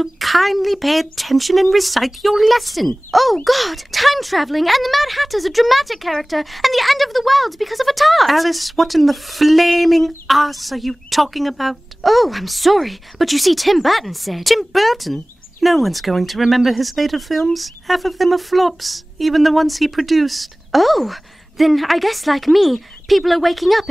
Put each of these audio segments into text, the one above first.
you kindly pay attention and recite your lesson? Oh, God! Time traveling and the Mad Hatter's a dramatic character and the end of the world because of a tart! Alice, what in the flaming ass are you talking about? Oh, I'm sorry, but you see, Tim Burton said. Tim Burton? No one's going to remember his later films. Half of them are flops, even the ones he produced. Oh, then I guess, like me, people are waking up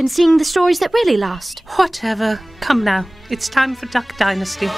and seeing the stories that really last. Whatever. Come now. It's time for Duck Dynasty.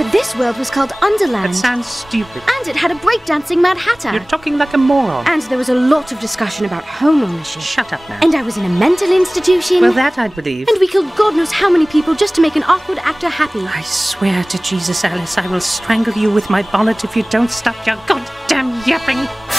But this world was called Underland. That sounds stupid. And it had a breakdancing Mad Hatter. You're talking like a moron. And there was a lot of discussion about home ownership. Shut up now. And I was in a mental institution. Well, that I believe. And we killed God knows how many people just to make an awkward actor happy. I swear to Jesus, Alice, I will strangle you with my bonnet if you don't stop your goddamn yapping.